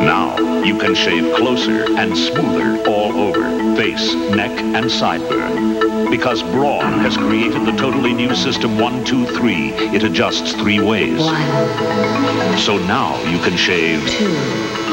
Now you can shave closer and smoother all over, face, neck, and sideburn. Because Braun has created the totally new System 123, it adjusts three ways. One, So now you can shave two,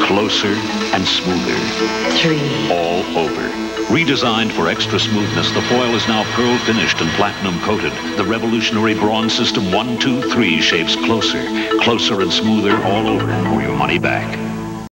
closer and smoother three. all over. Redesigned for extra smoothness, the foil is now pearl finished and platinum coated. The revolutionary Braun System 123 shaves closer, closer and smoother all over for your money back.